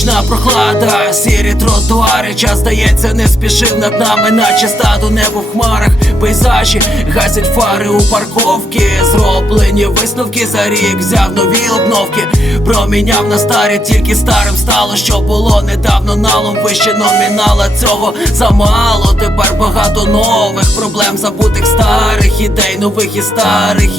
прохлада, сірі тротуари, час здається, не спішив над нами, наче стадо небо в хмарах, пейзажі, гасять фари у парковки, зроблені висновки за рік, взяв нові обновки, проміняв на старі, тільки старим стало, що було недавно налом вище номінала цього замало. Тепер багато нових проблем, забутих старих ідей, нових і старих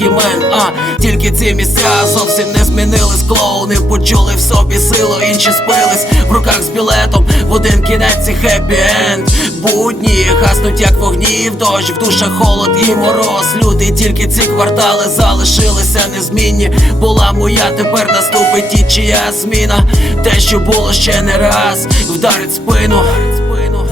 імен. А тільки ці місця зовсім не змінились. Клоуни почули в собі силу, інші спились в руках з білетом. В один кінець і хеппі енд Будні гаснуть, як вогні в дощ, в душах холод і мороз. Люди, тільки ці квартали залишилися незмінні. Була моя, тепер наступить і чия зміна. Те, що було ще не раз, вдарить в спину,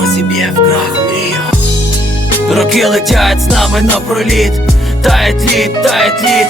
розіб'є в крах мрію. Роки летять з нами на проліт Таять лід, таять лід,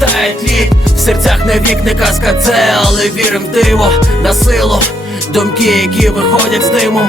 таять лід серцях не вік, не казка це, але вірим в диво, на силу. Думки, які виходять з диму.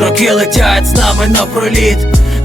Роки летять з нами на проліт.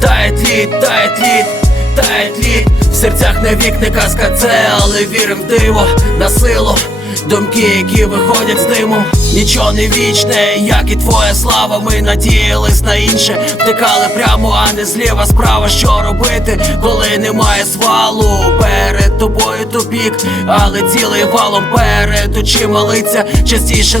Таять лід, таять лід, таять лід. В серцях не вік, не казка це, але вірим в диво, на силу Думки, які виходять з диму, нічого не вічне, як і твоя слава, ми надіялись на інше, втикали прямо, а не зліва справа, що робити, коли немає свалу. Перед тобою тупік, але цілий валом перед очима лиця. Частіше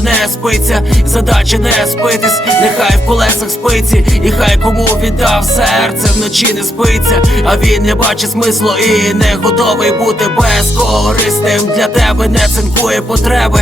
не спиться, задача не спитись, нехай в колесах спиці, і хай кому віддав серце. Вночі не спиться, а він не бачить смислу. І не готовий бути безкорисним. Для тебе, не цинкує потреби.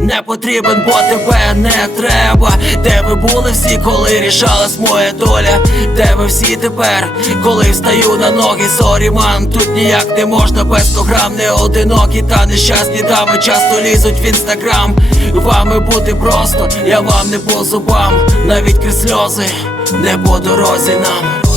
Не потрібен, бо тебе не треба. Де ви були всі, коли рішалась моя доля? Де ви всі тепер, коли встаю на ноги? Сорі, ман, тут ніяк не можна без 100 грам Не одинокі та нещасні дами часто лізуть в інстаграм. Вами бути просто, я вам не по зубам, навіть крізь сльози, не по дорозі нам.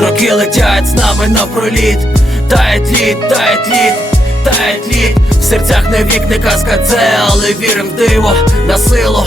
Роки летять з нами на проліт Таять лід, таять лід, таять лід серцях не вік, не казка це, але вірим в диво, на силу.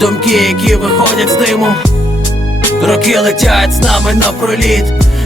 Думки, які виходять з диму. Роки летять з нами на проліт.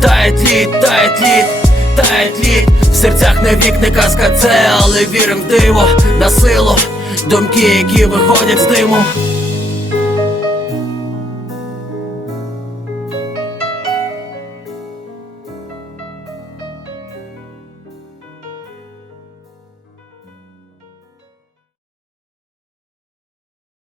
Таять лід, таять лід, таять лід. В серцях не вік, не казка це, але вірим в диво, на силу. Думки, які виходять з диму